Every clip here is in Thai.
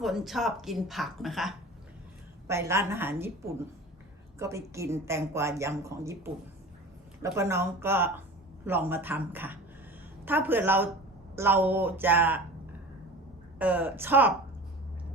คนชอบกินผักนะคะ ไปร้านอาหารญี่ปุ่น ก็ไปกินแตงกวายำของญี่ปุ่น แล้วก็น้องก็ลองมาทำค่ะ ถ้าเผื่อเราเราจะเออชอบ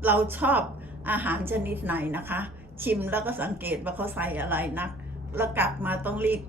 เราชอบอาหารชนิดไหนนะคะ ชิมแล้วก็สังเกตว่าเขาใส่อะไรนัก แล้วกลับมาต้องรีบ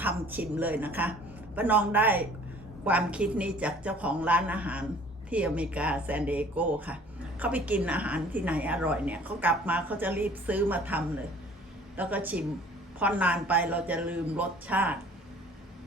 ทำชิมเลยนะคะป้าน้องได้ความคิดนี้จากเจ้าของร้านอาหารที่อเมริกาแซนเอโกค่ะ เขาไปกินอาหารที่ไหนอร่อยเนี่ยเขากลับมาเขาจะรีบซื้อมาทำเลย แล้วก็ชิมพอนานไปเราจะลืมรสชาติ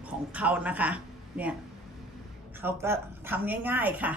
ของเขานะคะ เนี่ยเขาก็ทำง่ายๆค่ะ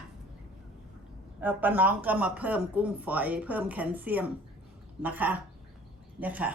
แล้วป้าน้องก็มาเพิ่มกุ้งฝอย เพิ่มแคลเซียมนะคะ เนี่ยค่ะ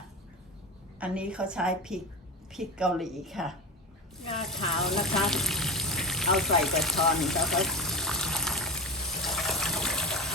อันนี้เขาใช้พริกพริกเกาหลีค่ะงาขาวนะคะ เอาใส่กระชอนแล้วก็ข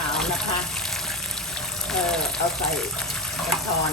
าวนะคะ เออเอาใส่กระชอน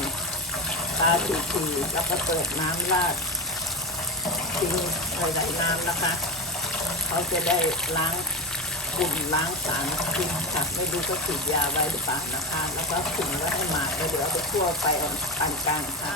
ตาทีๆแล้วก็เปิดน้ำราดทิ้งหลายๆน้ำนะคะเขาจะได้ล้างบุ่นล้างสารพิษค่ะไม่รู้ก็ฉีดยาไว้หรือเปล่านะคะ แล้วก็ผึ่งไว้ให้หมาดแล้วเดี๋ยวเอาไปคั่วไปปานกลางค่ะ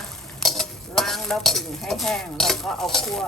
ล้างแล้วผึ่งให้แห้ง แล้วก็เอาคั่ว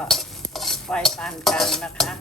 ไฟปานกลางนะคะ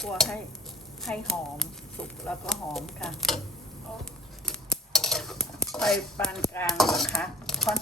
คั่วให้ ให้หอมสุกแล้วก็หอมค่ะไฟปานกลางนะคะค่อน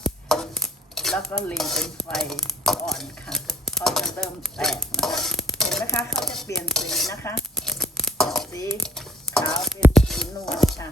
แล้วก็หลีเป็นไฟอ่อนค่ะเขาจะเริ่มแตกนะคะเห็นไหมคะเขาจะเปลี่ยนสีนะคะ สีขาวเป็นสีนวลค่ะ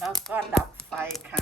แล้วก็ดับไฟค่ะ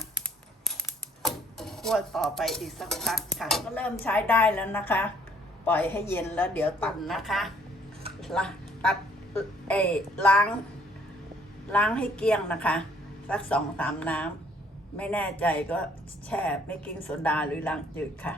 คั่วต่อไปอีกสักพักค่ะ ก็เริ่มใช้ได้แล้วนะคะ ปล่อยให้เย็นแล้วเดี๋ยวตัดนะคะละตัดเอล้าง ล้างให้เกลี้ยงนะคะสักสองสามน้ำไม่แน่ใจก็แช่ไม่กิ้งโซดาหรือล้างจืดค่ะ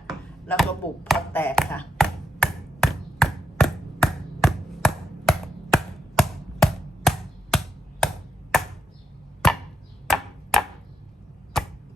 แล้วก็บุกพอแตกค่ะ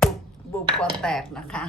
บุบุกพอแตกนะคะ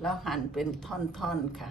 แล้วหั่นเป็นท่อนๆค่ะ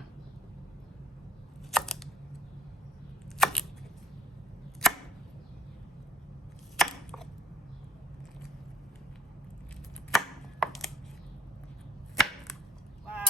ว่า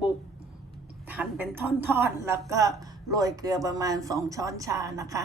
บุกหั่น เป็นท่อนๆ แล้วก็โรยเกลือประมาณสองช้อนชานะคะ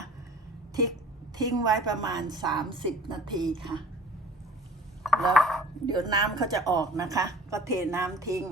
ทิ้งทิ้งไว้ประมาณ 30 นาทีค่ะ แล้วเดี๋ยวน้ำเขาจะออกนะคะ ก็เทน้ำทิ้ง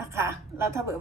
นะคะ แล้วถ้าเผื่อ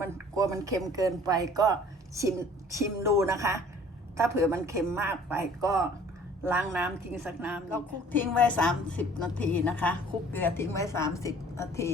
มันกลัวมันเค็มเกินไปก็ชิมชิมดูนะคะ ถ้าเผื่อมันเค็มมากไปก็ล้างน้ำทิ้งสักน้ำแล้วคลุกทิ้งไว้ 30 นาทีนะคะคลุกเกลือทิ้งไว้ 30 นาที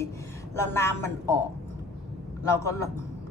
แล้วน้ำมันออก เราก็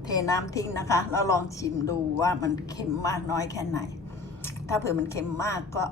เทน้ำทิ้งนะคะ แล้วลองชิมดูว่ามันเค็มมากน้อยแค่ไหน ถ้าเผื่อมันเค็มมากก็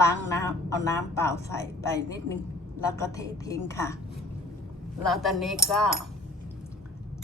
ล้างน้ำเอาน้ำเปล่าใส่ไปนิดนึง แล้วก็เททิ้งค่ะ แล้วตอนนี้ก็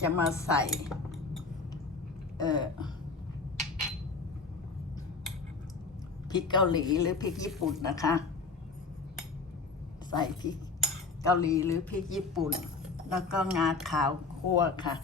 จะมาใส่เอ่อพริกเกาหลีหรือพริกญี่ปุ่นนะคะ ใส่พริกเกาหลีหรือพริกญี่ปุ่น แล้วก็งาขาวคั่วค่ะ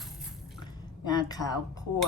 งาขาวคั่ว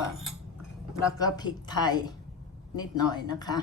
แล้วก็พริกไทยนิดหน่อยนะคะ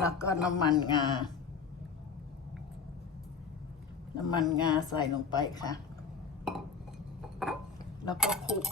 แล้วก็น้ำมันงา น้ำมันงาใส่ลงไปค่ะ แล้วก็คลุก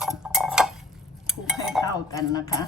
คลุกให้เข้ากันนะคะ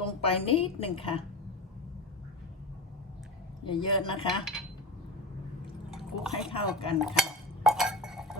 ลงไปนิดหนึ่งค่ะอย่าเยอะนะคะคลุกให้เข้ากันค่ะ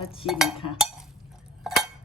ก็ชิมค่ะ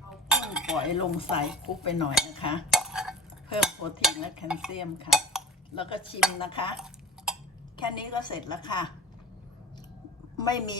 เอากุ้งฝอยลงใส่คุกไปหน่อยนะคะ เพิ่มโปรตีนและแคลเซียมค่ะ แล้วก็ชิมนะคะ แค่นี้ก็เสร็จแล้วค่ะ ไม่มี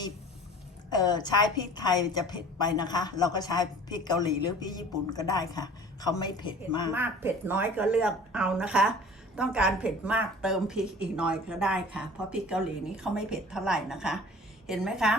เอ่อใช้พริกไทยจะเผ็ดไปนะคะ เราก็ใช้พริกเกาหลีหรือพริกญี่ปุ่นก็ได้ค่ะ เขาไม่เผ็ดมากมากเผ็ดน้อยก็เลือกเอานะคะ ต้องการเผ็ดมากเติมพริกอีกหน่อยก็ได้ค่ะ เพราะพริกเกาหลีนี้เขาไม่เผ็ดเท่าไหร่นะคะ เห็นไหมคะ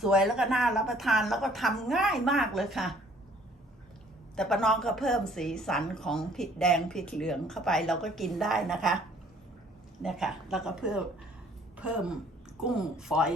สวยแล้วก็น่ารับประทานแล้วก็ทำง่ายมากเลยค่ะ แต่ป้าน้องก็เพิ่มสีสันของพริกแดงพริกเหลืองเข้าไปเราก็กินได้นะคะเนี่ยค่ะแล้วก็เพิ่มเพิ่มกุ้งฝอย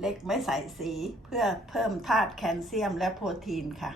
เล็กไม่ใส่สีเพื่อเพิ่มธาตุแคลเซียมและโปรตีนค่ะ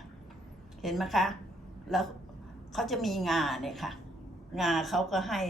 เห็นไหมคะ แล้วเขาจะมีงาเนี่ยค่ะ งาเขาก็ให้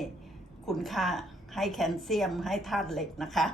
คุณค่าให้แคลเซียมให้ธาตุเหล็กนะคะ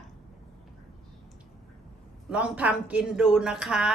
ลองทำกินดูนะคะ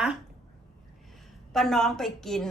ป้าน้องไปกิน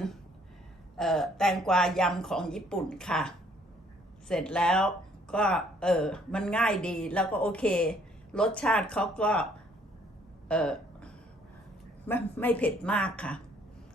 แตงกวายำของญี่ปุ่นค่ะ เสร็จแล้วก็เออมันง่ายดีแล้วก็โอเค รสชาติเขาก็เออไม่ไม่เผ็ดมากค่ะ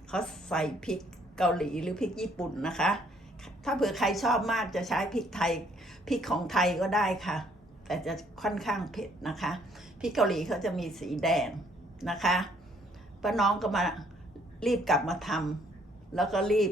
เขาใส่พริกเกาหลีหรือพริกญี่ปุ่นนะคะ ถ้าเผื่อใครชอบมากจะใช้พริกไทยพริกของไทยก็ได้ค่ะ แต่จะค่อนข้างเผ็ดนะคะ พริกเกาหลีเขาจะมีสีแดง นะคะป้าน้องก็มารีบกลับมาทำแล้วก็รีบ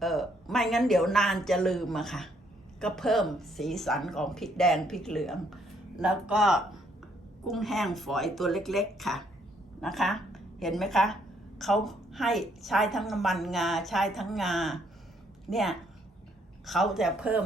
เออไม่งั้นเดี๋ยวนานจะลืมอะค่ะ ก็เพิ่มสีสันของพริกแดงพริกเหลือง แล้วก็กุ้งแห้งฝอยตัวเล็กๆค่ะนะคะ เห็นไหมคะเขาให้ใช้ทั้งน้ำมันงาใช้ทั้งงา เนี่ยเขาจะเพิ่ม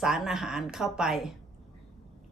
สารอาหารเข้าไป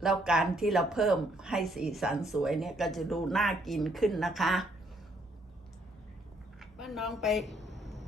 แล้วการที่เราเพิ่มให้สีสันสวยเนี่ยก็จะดูน่ากินขึ้นนะคะป้าน้องไป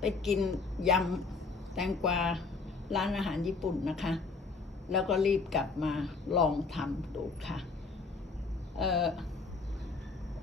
ไปกินยำแตงกวาร้านอาหารญี่ปุ่นนะคะ แล้วก็รีบกลับมาลองทำดูค่ะเอ่อ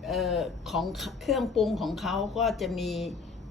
เอ่อของเครื่องปรุงของเขาก็จะมี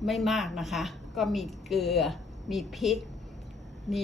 ไม่มากนะคะ ก็มีเกลือ มีพริก มี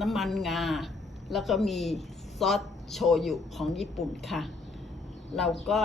น้ำมันงา แล้วก็มีซอส โชยุของญี่ปุ่นค่ะ เราก็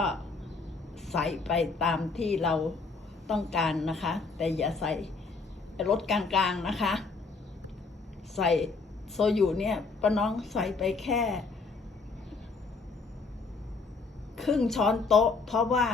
ใส่ไปตามที่เราต้องการนะคะ แต่อย่าใส่รสกลางๆนะคะ ใส่โซยุเนี่ยป้าน้องใส่ไปแค่ ครึ่งช้อนโต๊ะ เพราะว่า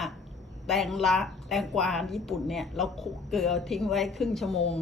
แตงละแตงกวาญี่ปุ่นเนี่ย เราคลุกเกลือทิ้งไว้ครึ่งชั่วโมง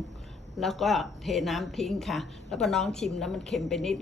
แล้วก็เทน้ำทิ้งค่ะ แล้วป้าน้องชิมแล้วมันเค็มไปนิด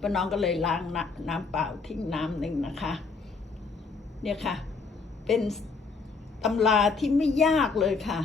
ป้าน้องก็เลยล้างน้ำน้ำเปล่าทิ้งน้ำหนึ่งนะคะ เนี่ยค่ะ เป็นตำราที่ไม่ยากเลยค่ะ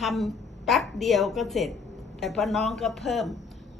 ทำแป๊บเดียวก็เสร็จ แต่ป้าน้องก็เพิ่ม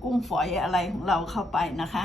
กุ้งฝอยอะไรของเราเข้าไปนะคะ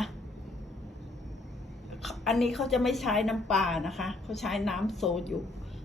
อันนี้เขาจะไม่ใช้น้ำปลานะคะเขาใช้น้ำโซยุ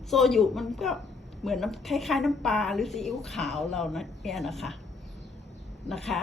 โซยุมันก็เหมือนน้ำคล้ายๆ น้ำปลาหรือซีอิ๊วขาวเรานะเนี่ยนะคะ นะคะ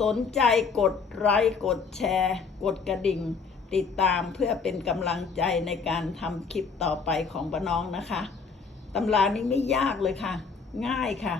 สนใจกดไลค์กดแชร์ กดกระดิ่ง ติดตามเพื่อเป็นกำลังใจในการทำคลิปต่อไปของป้าน้องนะคะตำรานี้ไม่ยากเลยค่ะ ง่ายค่ะ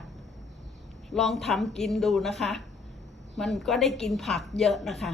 ลองทำกินดูนะคะ มันก็ได้กินผักเยอะนะคะ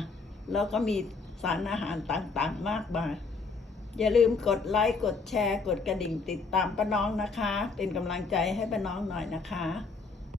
แล้วก็มีสารอาหารต่างๆ มากมายอย่าลืมกดไลค์ กดแชร์ กดกระดิ่งติดตามป้าน้องนะคะ เป็นกำลังใจให้ป้าน้องหน่อยนะคะ